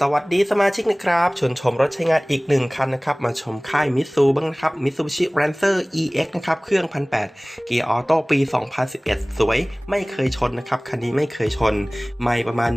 สวัสดีสมาชิกนะครับชวนชมรถใช้งานอีกหนึ่งคันนะครับ มาชมค่ายมิซูบ้างนะครับมิซูบิชิแรนเซอร์ EX นะครับ เครื่อง1,800เกียร์ออโต้ปี 2011 สวย ไม่เคยชนนะครับ คันนี้ไม่เคยชน ไม่ประมาณ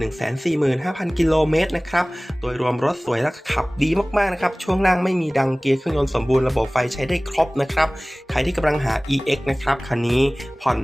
145,000 กิโลเมตรนะครับ โดยรวมรถสวยและขับดีมากๆนะครับ ช่วงล่างไม่มีดังเกียร์เครื่องยนต์สมบูรณ์ระบบไฟใช้ได้ครบนะครับ ใครที่กำลังหา EX นะครับ คันนี้ผ่อน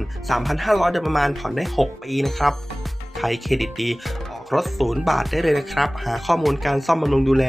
3,500โดยประมาณผ่อนได้ 6 ปีนะครับใครเครดิตดี รถศูนย์บาทได้เลยนะครับ หาข้อมูลการซ่อมบำรุงดูแล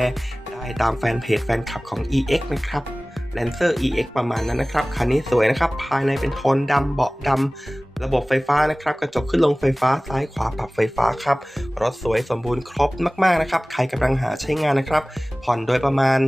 ได้ตามแฟนเพจแฟนคลับของ EX นะครับ Lancer EX ประมาณนั้นนะครับ คันนี้สวยนะครับ ภายในเป็นโทนดำเบาะดำ ระบบไฟฟ้านะครับกระจกขึ้นลงไฟฟ้าซ้ายขวาปรับไฟฟ้าครับรถสวยสมบูรณ์ครบมากๆนะครับใครกำลังหาใช้งานนะครับ ผ่อนโดยประมาณ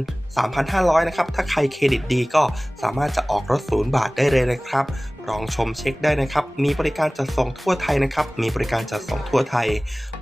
3,500นะครับถ้าใครเครดิตดีก็สามารถจะออกรถศูนย์บาทได้เลยนะครับลองชมเช็คได้นะครับ มีบริการจัดส่งทั่วไทยนะครับ มีบริการจัดส่งทั่วไทย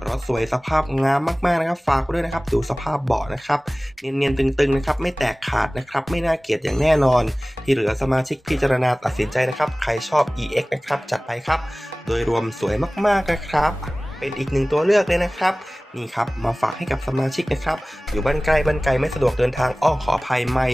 รถสวยสภาพงามมากๆนะครับ ฝากด้วยนะครับ ดูสภาพเบาะนะครับ เนียนๆตึงๆนะครับ ไม่แตกขาดนะครับ ไม่น่าเกลียดอย่างแน่นอน ที่เหลือสมาชิกพิจารณาตัดสินใจนะครับ ใครชอบ EX นะครับ จัดไปครับ โดยรวมสวยมากๆนะครับ เป็นอีกหนึ่งตัวเลือกเลยนะครับ นี่ครับมาฝากให้กับสมาชิกนะครับ อยู่บ้านไกลบ้านไกลไม่สะดวกเดินทางอ้อขออภัยไม่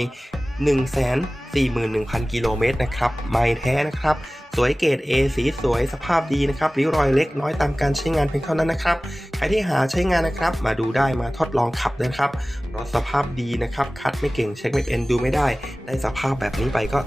141,000 กิโลเมตรนะครับ ไม่แท้นะครับ สวยเกรด A สีสวยสภาพดีนะครับ ริ้วรอยเล็กน้อยตามการใช้งานเพียงเท่านั้นนะครับ ใครที่หาใช้งานนะครับ มาดูได้มาทดลองขับด้วยนะครับ รถสภาพดีนะครับ คัดไม่เก่งเช็คไม่เป็นดูไม่ได้ ได้สภาพแบบนี้ไปก็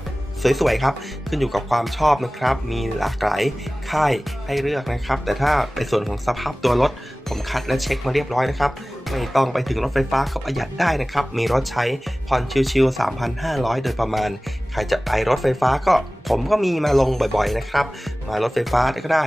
สวยๆครับ ขึ้นอยู่กับความชอบนะครับ มีหลากหลายค่ายให้เลือกนะครับ แต่ถ้าในส่วนของสภาพตัวรถ ผมคัดและเช็คมาเรียบร้อยนะครับ ไม่ต้องไปถึงรถไฟฟ้าก็ประหยัดได้นะครับ มีรถใช้ผ่อนชิวๆ3,500 โดยประมาณ ใครจะไปรถไฟฟ้าก็ผมก็มีมาลงบ่อยๆนะครับ มารถไฟฟ้าก็ได้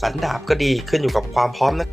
สันดาบก็ดีขึ้นอยู่กับความพร้อมนะ